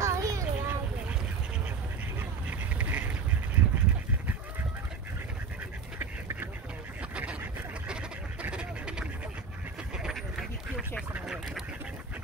Oh,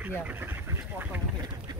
yeah. Just walk over here.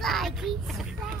Fly, geese fly.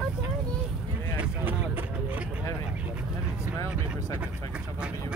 Oh, there it is. Yeah, I saw it. Henry, Henry, smile at me for a second so I can show mommy you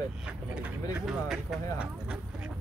对，你们的工行，你考得很好。